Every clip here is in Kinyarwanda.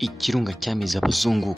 ikirunga cyamize abazungu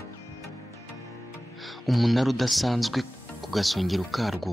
umunara udasanzwe ku gasongero karwo.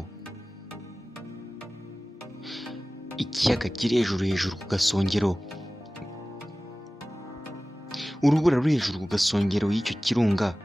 Ikiyaga kiri hejuru hejuru ku gasongero. Urubura ruri hejuru ku gasongero y'icyo kirunga.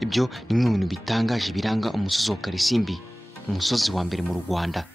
Ibyo ni bimwe mu bintu bitangaje biranga umusozi wa karisimbi umusozi wa mbere mu rwanda.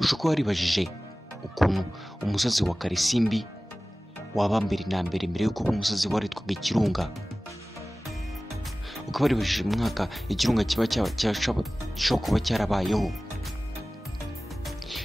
Ushobora kuba waribajije ukuntu umusozi wa karisimbi waba mbere na mbere mbere y'uko umusozi waritwaga ikirunga. Ukaba waribajije mu mwaka ikirunga kiba gishobora kuba cyarabayeho.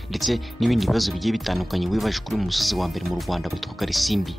Ndetse n'ibindi bibazo bigiye bitandukanye wibaje kuri musozi wa mbere mu rwanda witwa karisimbi.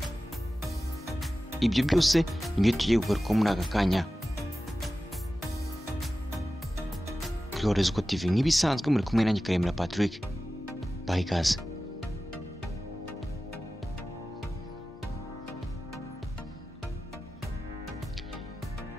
Ibyo byose ni byo tugiye kugarukaho muri aka kanya. Kuri horezwa tv nk'ibisanzwe muri kumwe nanjye karemera patrick. Baha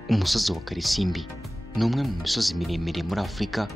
umusozi wa karisimbi. Ni umwe mu misozi miremire muri afurika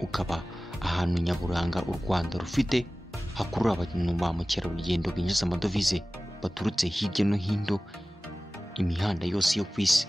ukaba ahantu nyaburanga u rwanda rufite hakurura abantu ba mukerarugendo binjiza amadovize baturutse hirya no hino imihanda yose yo ku isi.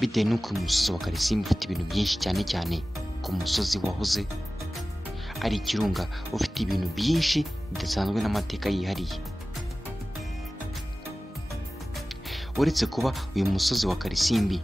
Bitewe n'uko uyu musozi wa karisimbi ufite ibintu byinshi cyane cyane ku musozi wahoze ari ikirunga ufite ibintu byinshi bidasanzwe n'amateka yihariye. Uretse kuba uyu musozi wa karisimbi.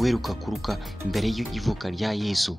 Weruka kuruka mbere y'ivuka rya yesu.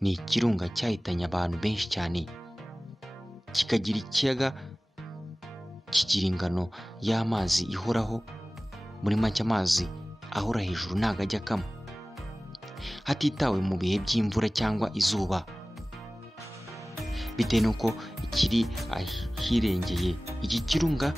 Ni ikirunga cyahitanye abantu benshi cyane. Kikagira ikiyaga kigira ingano y'amazi ihoraho. Muri make amazi ahora hejuru ntabwo ajya akama. Hatitawe mu bihe by'imvura cyangwa izuba. Bitewe n'uko ikiri ahirengeye. Iki kirunga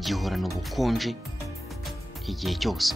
gihorana ubukonje igihe cyose.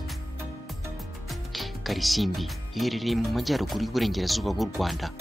Karisimbi iherereye mu majyaruguru y'uburengerazuba bw'u rwanda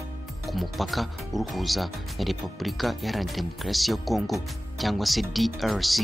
ku mupaka uruhuza na repubulika iharanira demokarasi ya kongo cyangwa se drc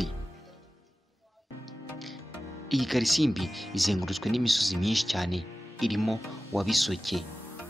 iyi karisimbi izengurutswe n'imisozi myinshi cyane irimo wabisoke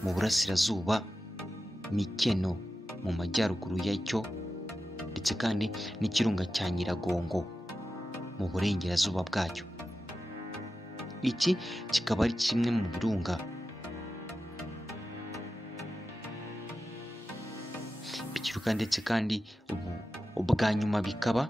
mu burasirazuba mikeno mu majyaruguru yacyo ndetse kandi n'ikirunga cya nyiragongo mu burengerazuba bwacyo. Iki kikaba ari kimwe mu birunga bikiruka ndetse kandi ubwa nyuma bikaba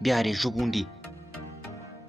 byari ejo bundi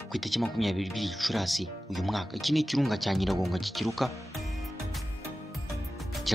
ku itariki makumyabiri gicurasi uyu mwaka. Iki ni ikirunga cya nyiragongo kikiruka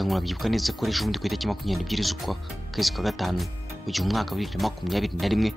ngo urabyibuka neza ko ejo bundi ku itariki makumyabiri n'ebyiri z'ukwa kwezi kwa gatanu uyu mwaka wa bibiri na makumyabiri na rimwe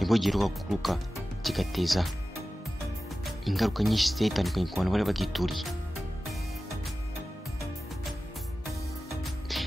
ni bwo giheruka kuruka kigateza ingaruka nyinshi zigiye zitandukanye ku bantu bari bagituriye.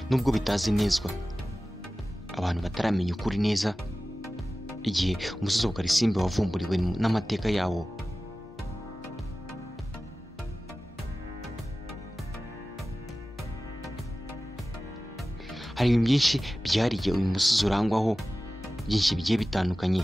Nubwo bitazi nezwa abantu bataramenya ukuri neza igihe umusozi wa karisimbi wavumburiwe n'amateka yawo hari ibintu byinshi byihariye uyu musozi urangwaho byinshi bigiye bitandukanye.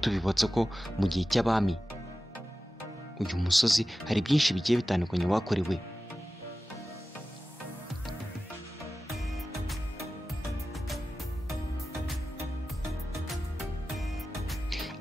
Tubibutsa ko mu gihe cy'abami uyu musozi hari byinshi bigiye bitandukanye wakorewe.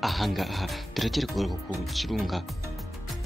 Ahangaha turakere kugaruka ku kirunga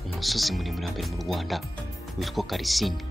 umusozi muremure mbere mu rwanda witwa karisimbi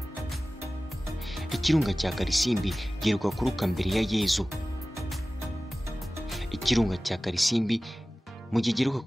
ikirunga cya karisimbi giheruka kuruka mbere ya yezu ikirunga cya karisimbi mu gihe giheruka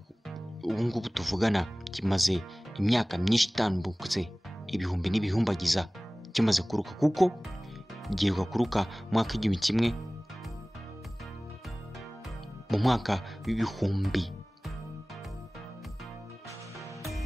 ubu ngubu tuvugana kimaze imyaka myinshi itambutse ibihumbi n'ibihumbagiza kimaze kuruka kuko giheruka kuruka mwaka w'igihumbi kimwe mu mwaka w'ibihumbi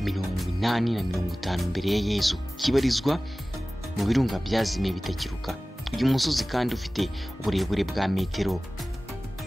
mirongo inani na mirongo itanu mbere ya yezu kibarizwa mu birunga byazimiye bitakiruka. Uyu musozi kandi ufite uburebure bwa metero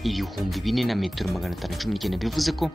ibihumbi bine na metero magana atanu cumi n'icyenda. Bivuze ko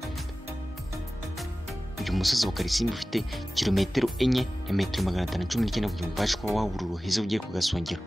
uyu musozi wa karisimbi ufite kilometero enye na metero magana atanu cumi n'icyenda kugira ngo ubashe kuba wabura uruheza ugiye ku gasongero.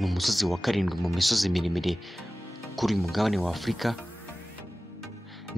Ni umusozi wa karindwi mu misozi miremire kuri uyu mugabane wa afurika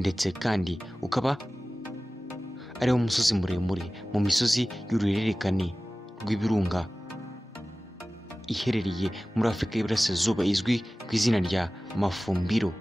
ndetse kandi ukaba ari wo musozi muremure mu misozi y'uruhererekane rw'ibirunga. Iherereye muri afurika y'iburasirazuba izwi ku izina rya mafumbiro.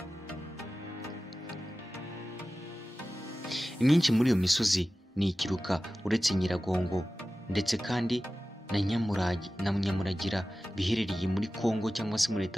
Imyinshi muri iyo misozi ni ikiruka uretse nyiragongo ndetse kandi na nyamuragi na nyamuragira biherereye muri kongo cyangwa se muri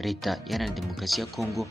leta iharanira demokarasi ya kongo.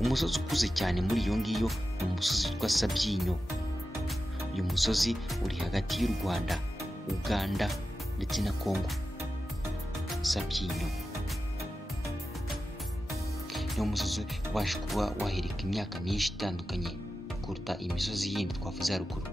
Umusozi ukuze cyane muri iyo ngiyo ni umusozi witwa sabyinyo. Uyu musozi uri hagati y'u rwanda uganda ndetse na kongo sabyinyo. Ni umusozi ubasha kuba wahereka imyaka myinshi itandukanye kuruta imisozi yindi twavuze haruguru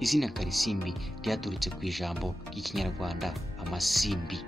izina karisimbi ryaturutse ku ijambo ry'ikinyarwanda amasimbi.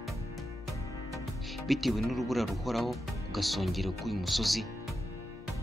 Bitewe n'urubura ruhoraho ku gasongero k'uyu musozi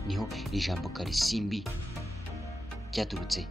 ni ho iri jambo karisimbi ryaturutse.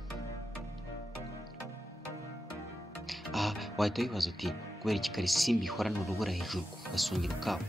Wahita wibaza uti kubera iki karisimbi ihorana urubura hejuru ku gasongero kawo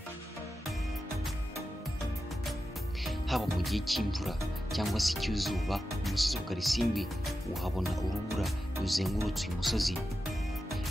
haba mu gihe cy'imvura cyangwa se icy'izuba umusozi wa karisimbi uhabona urubura ruzengurutse uyu musozi.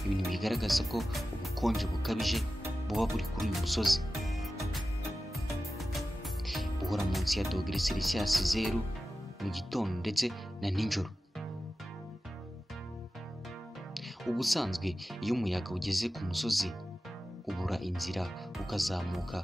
Ibintu bigaragaza ko ubukonje bukabije buba buri kuri uyu musozi. Buhora munsi ya dogere selisiyasi zeru mu gitondo ndetse na nijoro. Ubusanzwe iyo umuyaga ugeze ku musozi ubura inzira ukazamuka.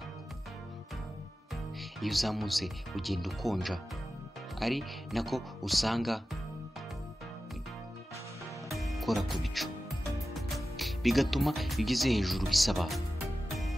Iyo uzamutse ugenda ukonja. Ari nako usanga ukora ku bicu. Bigatuma iyo ugeze hejuru bisaba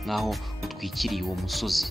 nk'aho utwikiriye uwo musozi.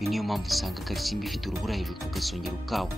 Iyi niyo mpamvu usanga karisimbi ifite urubura hejuru ku gasongero kawo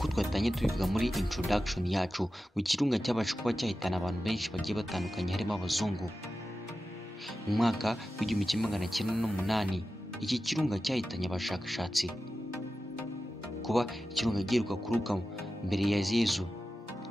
nk'uko twatangiye tubivuga muri introduction yacu ngo ikirunga cyabasha kuba cyahitana abantu benshi bagiye batandukanye harimo abazungu. Mu mwaka w'igihumbi kimwe magana cyenda n'umunani iki kirunga cyahitanye abashakashatsi kuba ikirunga giheruka kuruka mbere ya yezu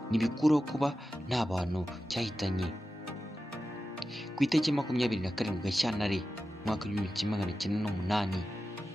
ntibikuraho kuba nta bantu cyahitanye. Ku itariki makumyabiri na karindwi gashyantare umwaka w'igihumbi kimwe magana cyenda n'umunani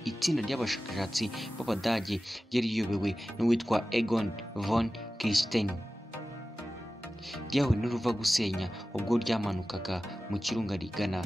itsinda ry'abashakashatsi b'abadage ryari riyobowe n'uwitwa egon von kirsten ryahuye n'uruva gusenya ubwo ryamanukaga mu kirunga rigana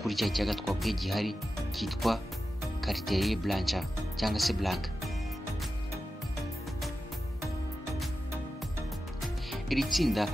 kuri cya kiyaga twabwiye gihari cyitwa Cartier Blancha cyangwa se Blanca iri tsinda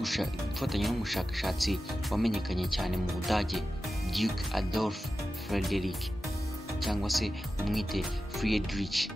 gusha- gufatanya n'umushakashatsi wamenyekanye cyane mu Budage Duke Adolf Frederick cyangwa se umwite Friedrich.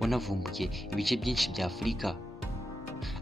Wanavumbuye ibice byinshi bya Afurika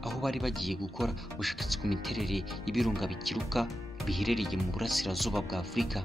aho bari bagiye gukora ubushakashatsi ku miterere y'ibirunga bikiruka biherereye mu burasirazuba bwa Afurika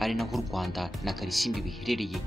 ari naho u Rwanda na Karisimbi biherereye.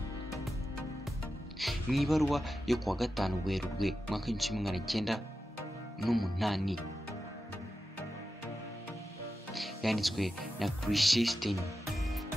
Mu ibaruwa yo kuwa gatanu Werurwe umwaka w'igihumbi kimwe magana cyenda n'umunani yanditswe na Christine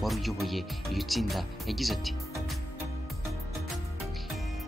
wari uyoboye iryo tsinda yagize ati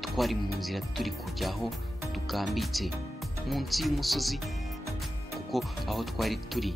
twari mu nzira turi kujya aho dukambitse munsi y'umusozi kuko aho twari turi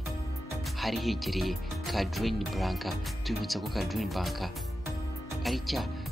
hari hegereye Cadrine Blanca tubibutsa ko Cadrine Blanca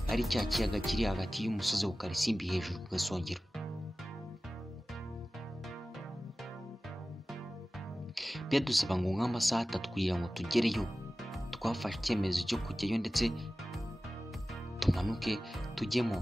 ari cya kiyaga kiri hagati y'umusozi wa Karisimbi hejuru ku gasongero. Byadusaba ngo nk'amasaha atatu kugira ngo tugereyo twafashe icyemezo cyo kujyayo ndetse tumanuke tujyemo.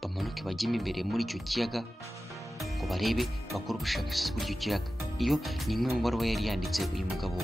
Bamanuke bajyemo imbere muri icyo kiyaga ngo barebe bakore ubushakashatsi kuri icyo kiyaga. Iyo ni imwe mu baruwa yari yanditse uyu mugabo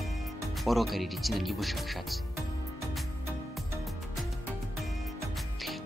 wari uhagarariye itsinda ry'ubushakashatsi.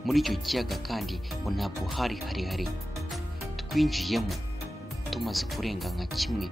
Muri icyo kiyaga kandi ngo ntabwo hari harehare. Twinjiyemo tumaze kurenga nka kimwe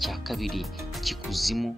cya kabiri cy'ikuzimu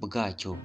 bwacyo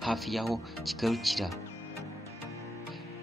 hafi y'aho kigarukira.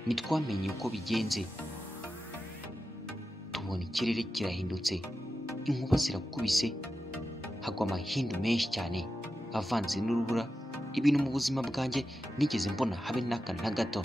Ntitwamenye uko bigenze. Tubona ikirere kirahindutse inkuba zirakubise hagwa amahindu menshi cyane avanze n'urubura. Ibintu mu buzima bwanjye nigeze mbona habe n'aka na gato.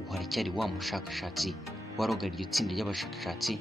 Ubu haracyari wa mushakashatsi waroga iryo tsinda ry'abashakashatsi.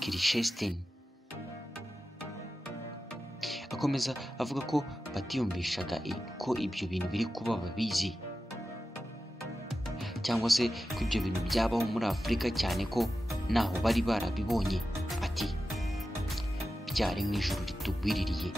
Kirishesiteni akomeza avuga ko batiyumvishaga ko ibyo bintu biri kuba babizi. Cyangwa se ko ibyo bintu byabaho muri afurika cyane ko ntaho bari barabibonye. Ati byari nk'ijuru ritugwiririye.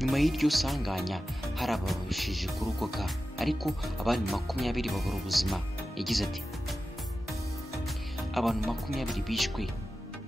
Nyuma y'iryo sanganya hari ababashije kurokoka ariko abandi makumyabiri babura ubuzima. Yagize ati abantu makumyabiri bishwe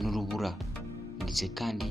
n'urubura. Ndetse kandi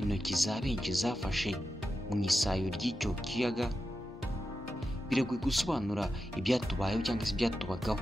intoki za benshi zafashe mu isayo ry'icyo kiyaga biragoye gusobanura ibyatubayeho cyangwa se ibyatubagaho.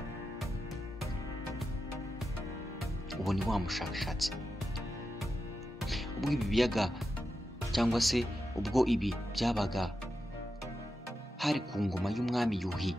Ubu ni wa mushakashatsi. Ubwo ibi biyaga cyangwa se ubwo ibi byabaga hari ku ngoma y'umwami yuhi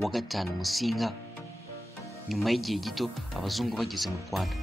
wa gatanu musinga nyuma y'igihe gito abazungu bageze mu rwanda.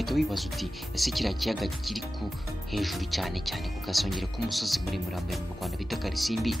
Wahita wibaza uti ese kiriya kiyaga kiri ku hejuru cyane cyane ku gasongero k'umusozi muremure mu rwanda bita karisimbi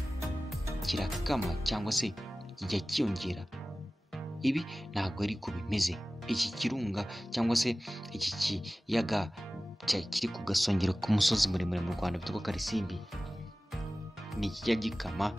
kirakama cyangwa se kijya kiyongera? Ibi ntabwo ariko bimeze. Iki kirunga cyangwa se iki kiyaga kiri ku gasongero k'umusozi muremure mu rwanda bitwa karisimbi ntikijya gikama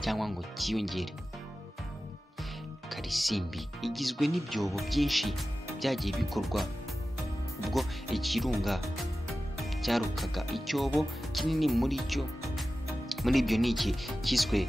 cyangwa ngo kiyongere. Karisimbi igizwe n'ibyobo byinshi byagiye bikorwa ubwo ikirunga cyarukaga. Icyobo kinini muri cyo muri ibyo ni iki? Cyiswe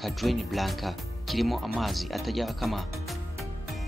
kadreni blanca. Kirimo amazi atajya akama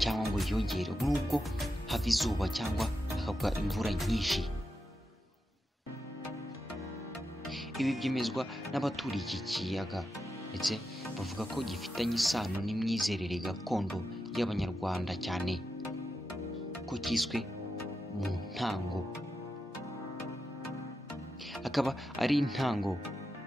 cyangwa ngo yiyongere nubwo hava izuba cyangwa hakagwa imvura nyinshi. Ibi byemezwa n'abaturiye iki kiyaga ndetse bavuga ko gifitanye isano n'imyizerere gakondo y'abanyarwanda cyane. Ko kiswe mu ntango. Akaba ari intango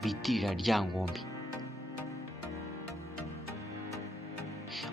bitirira ryangombe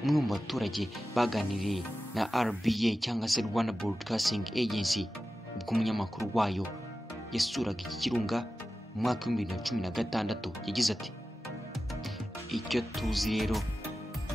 umwe mu baturage baganiriye na RBA cyangwa se Rwanda Broadcasting Agency ubwo umunyamakuru wayo yasuraga iki kirunga mu mwaka w'ibihumbi bibiri na cumi na gatandatu. Yagize ati icyo tuzi rero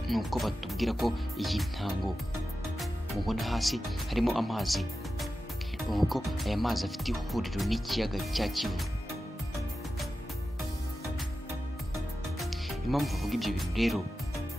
ni uko batubwira ko iyi ntango mubona hasi harimo amazi ko aya mazi afite ihuriro n'ikiyaga cya Kivu. Impamvu bavuga ibyo bintu rero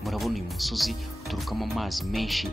murabona uyu musozi uturukamo amazi menshi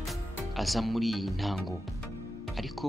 aza muri iyi ntango. Ariko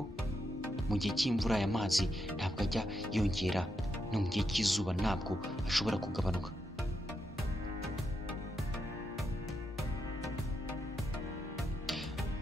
mu gihe cy'imvura aya mazi ntabwo ajya yongera no mu gihe cy'izuba ntabwo ashobora kugabanuka.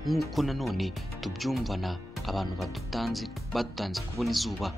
Nk'uko nanone tubyumvana abantu badutanze badutanze kubona izuba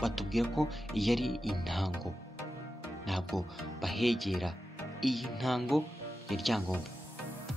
batubwira ko iyi ari intango. Ntabwo bahegera. Iyi ntango ya ryangombe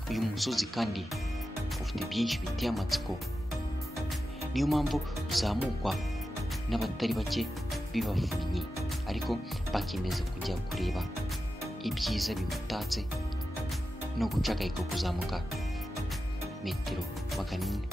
uyu musozi kandi ufite byinshi biteye amatsiko. Niyo mpamvu uzamukwa n'abatari bake bibavunnye ariko bakemeza kujya kureba ibyiza biwutatse no gucagayika kuzamuka metero magana ane.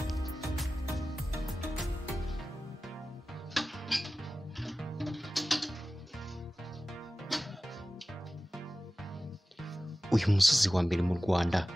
Uyu musozi wa mbere mu rwanda.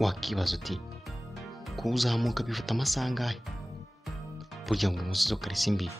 Wakibaza uti kuwuzamuka bifata amasaha angahe burya ngo umusozi wa karisimbi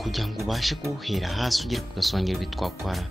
kugira ngo ubashe kuwuhera hasi ugere ku gasongero bitwakwara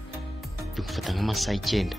bigufata nk'amasaha icyenda.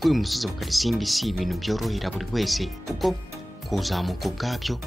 Kuri uyu musozi wa karisimbi si ibintu byorohera buri wese kuko kuwuzamuka ubwabyo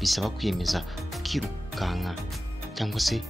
bisaba kwiyemeza ukirukanka cyangwa se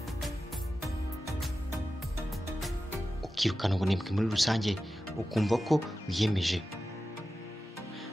ukirukana ubunebwe muri rusange ukumva ko wiyemeje.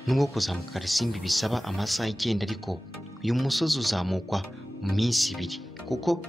Nubwo kuzamuka karisimbi bisaba amasaha icyenda ariko uyu musozi uzamukwa mu minsi ibiri kuko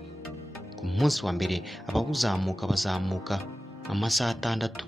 ku munsi wa mbere abawuzamuka bazamuka amasaha atandatu.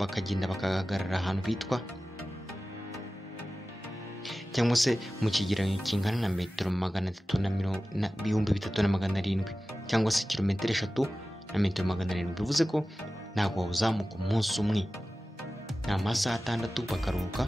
Bakagenda bakahagarara ahantu bitwa cyangwa se mu kigereranyo kingana na metero magana atatu na mirongo ibihumbi bitatu na magana arindwi. cyangwa se kilometero eshatu na metero magana arindwi bivuze ko ntabwo wawuzamuka umunsi umwe. Ni amasaha atandatu bakaruhuka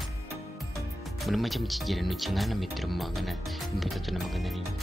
muri make mu kigereranyo kingana na metero magana mirongo itatu na magana arindwi.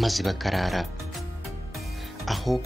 Maze bakarara. Aho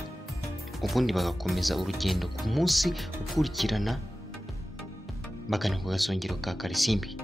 ubundi bagakomeza urugendo ku munsi ukurikirana bagana ku gasongero ka karisimbi.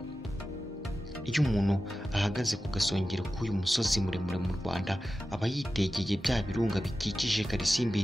Iyo umuntu ahagaze ku gasongero k'uyu musozi muremure mu rwanda aba yitegeye bya birunga bikikije karisimbi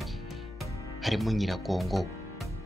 harimo nyiragongo.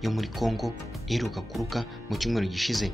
Yo muri congo iheruka kuruka mu cyumweru gishize.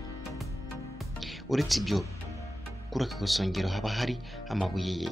Uretse ibyo kuri aka gasongero haba hari amabuye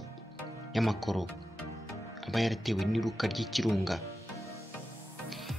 y'amakoro aba yaratewe n'iruka ry'ikirunga.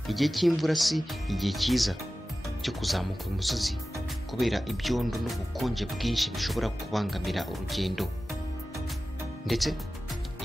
Igihe cy'imvura si igihe cyiza cyo kuzamuka uyu musozi kubera ibyondo n'ubukonje bwinshi bishobora kubangamira urugendo. Ndetse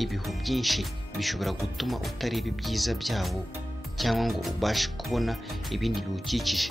ibihu byinshi bishobora gutuma utareba ibyiza byawo cyangwa ngo ubashe kubona ibindi biwukikije.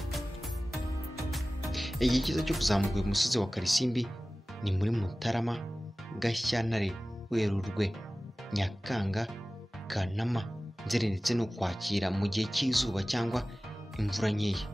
Igihe cyiza cyo kuzamuka uyu musozi wa karisimbi ni muri mutarama gashyantare werurwe nyakanga kanama nzeri ndetse no kwakira mu gihe cy'izuba cyangwa imvura nkeya.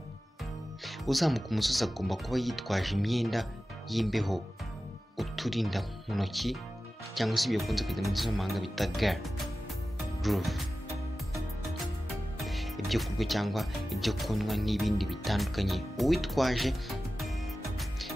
Uzamuka umusozi agomba kuba yitwaje imyenda y'imbeho uturinda ntoki cyangwa se ibyo bakunze kwita mu z'amahanga bita ga guruve ibyo kurya cyangwa ibyo kunywa n'ibindi bitandukanye. Uwitwaje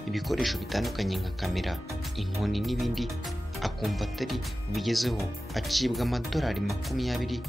ibikoresho bitandukanye nka kamera inkoni n'ibindi akumva atari bigezeho. Acibwa amadolari makumyabiri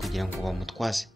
kugira ngo bamutwaze.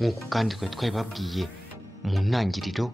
Nk'uko kandi twari twabibabwiye mu ntangiriro.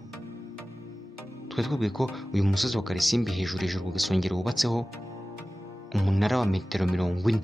Twari twabwiye ko uyu musozi wa karisimbi hejuru hejuru ku gasongero wubatseho umunara wa metero mirongo ine.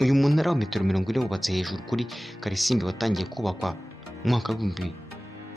Uyu munara wa metero mirongo ine wubatse hejuru kuri karisimbi watangiye kubakwa mu mwaka w'ibihumbi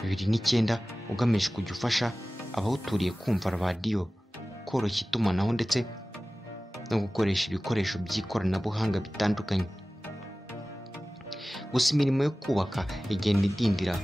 bibiri n'icyenda ugamije kujya ufasha abawuturiye kumva radiyo koroshya itumanaho ndetse no gukoresha ibikoresho by'ikoranabuhanga bitandukanye. Gusa imirimo yo kubaka igenda idindira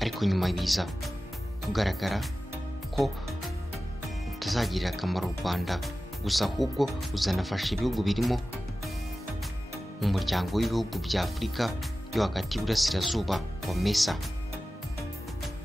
ariko nyuma biza kugaragara ko utazagirira akamaro u rwanda. Gusa ahubwo uzanafasha ibihugu birimo mu muryango w'ibihugu bya afurika yo hagati y'uburasirazuba wa mesa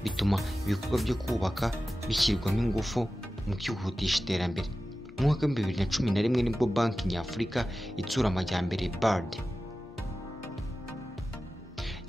bituma ibikorwa byo kubaka bishyirwamo ingufu mu kwihutisha iterambere. Mu mwaka w'ibihumbi bibiri na cumi na rimwe ni bwo banki nyafurika itsura amajyambere bard.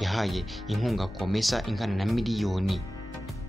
Yahaye inkunga komesa ingana na miliyoni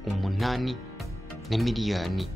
umunani na miliyoni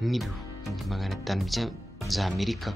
n'ibihumbi magana atanu za amerika.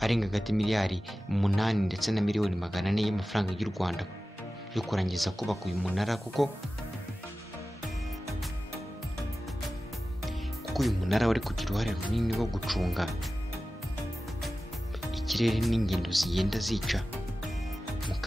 Arenga hagati miliyari umunani ndetse na miliyoni magana ane y'amafaranga y'u rwanda. Yo kurangiza kubaka uyu munara kuko kuko uyu munara wari kugira uruhare runini rwo gucunga ikirere n'ingendo zigenda zica.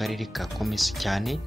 Karere ka komesi cyane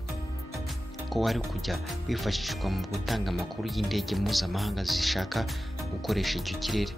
ko wari kujya wifashishwa mu gutanga amakuru y'indege mpuzamahanga zishaka gukoresha icyo kirere.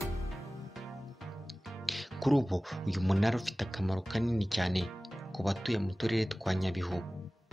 Kuri ubu uyu munara ufite akamaro kanini cyane ku batuye mu turere twa nyabihu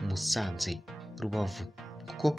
musanze rubavu kuko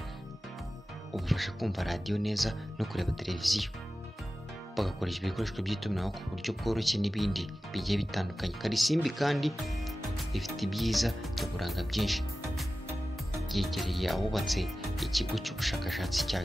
ubufasha kumva radiyo neza no kureba televiziyo. Bagakoresha ibikoresho by'itumanaho ku buryo bworoshye n'ibindi bigiye bitandukanye. Karisimbi kandi ifite ibyiza nyaburanga byinshi. Yegereye ahubatse ikigo cy'ubushakashatsi cya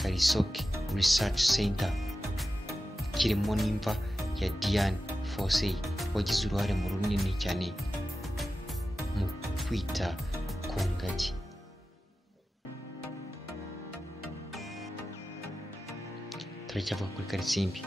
karisoke research center. Kirimo n'imva ya diane fosey wagize uruhare mu runini cyane mu kwita ku ngagi. Turacyavuga kuri karisimbi.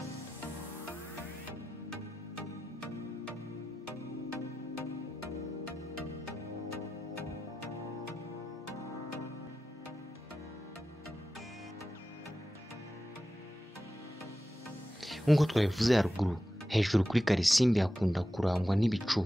Nk'uko twabivuze haruguru hejuru kuri karisimbi hakunda kurangwa n'ibicu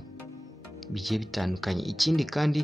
bigiye bitandukanye. Ikindi kandi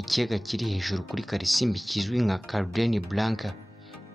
ikiyaga kiri hejuru kuri karisimbi kizwi nka Caldeni Blanca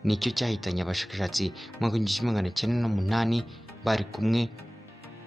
ni cyo cyahitanye abashakashatsi mu mwaka w'igihumbi kimwe magana cyenda n'umunani bari kumwe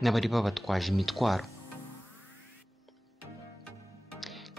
n'abari babatwaje imitwaro.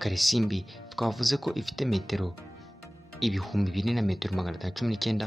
Karisimbi twavuze ko ifite metero ibihumbi bine na metero magana atanu cumi n'icyenda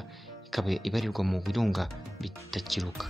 ikaba ibarirwa mu birunga bitakiruka.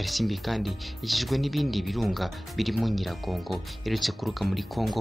Karisimbi kandi ikijwe n'ibindi birunga birimo Nyiragongo iherutse kuruka muri kongo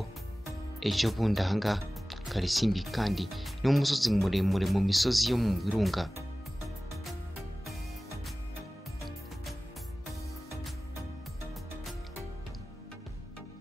ejo bundi ahangaha Karisimbi kandi ni umusozi muremure mu misozi yo mu birunga.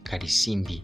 Karisimbi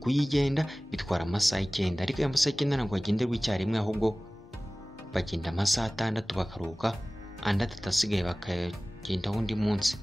kuyigenda bitwara amasaha icyenda ariko aya masaha icyenda ntabwo agenderwa icyarimwe ahubwo bagenda amasaha atandatu bakaruhuka andi atatu asigaye bakayagendaho undi munsi.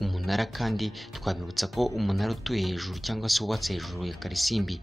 Umunara kandi twabibutsa ko umunara utuye hejuru cyangwa se wubatse hejuru ya karisimbi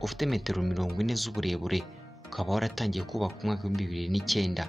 ufite metero mirongo ine z'uburebure ukaba waratangiye kubaka umwaka w'ibihumbi bibiri n'icyenda.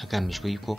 Hagamijwe yuko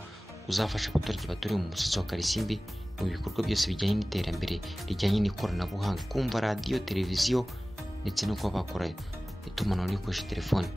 uzafasha abaturage baturiye mu musozi wa karisimbi mu bikorwa byose bijyanye n'iterambere rijyanye n'ikoranabuhanga. Kumva radiyo televiziyo ndetse no kuba bakora itumanaho rikoresha telefone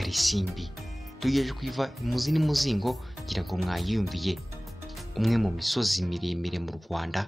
karisimbi tugejeje kuyiva imuzi n'umuzingo ngira ngo mwayiyumviye umwe mu misozi miremire mu rwanda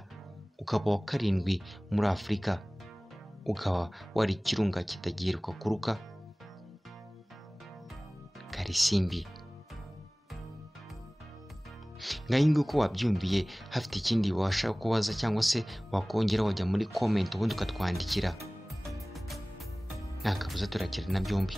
ukaba wa karindwi muri afurika ukaba wari ikirunga kitagiheruka kuruka. Karisimbi ngaho nguko wabyumviye hafite ikindi wabasha kubaza cyangwa se wakongera wajya muri komenti ubundi ukatwandikira. Nta kabuza turakira na byombi.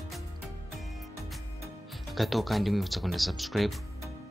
Gato kandi mwibutsa kunda subscribe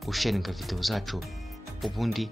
usharinga video zacu ubundi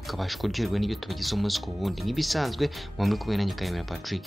ukabasha kuryoherwa n'ibyo tubagezeho umunsi ku wundi nk'ibisanzwe muba muri kumwe patrick.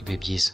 Ibihe byiza.